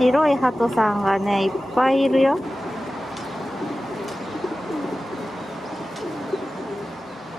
白い鳩さんがねいっぱいいるよ。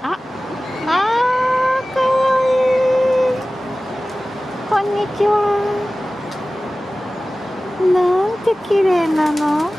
ああーかわいい。こんにちは。なんて綺麗なの。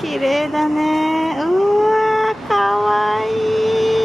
綺麗だね。うわかわいい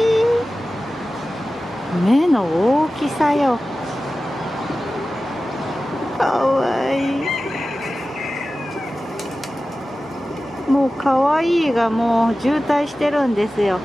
目の大きさよ。かわいい。もうかわいいがもう渋滞してるんですよ。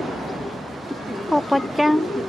ポポちゃん。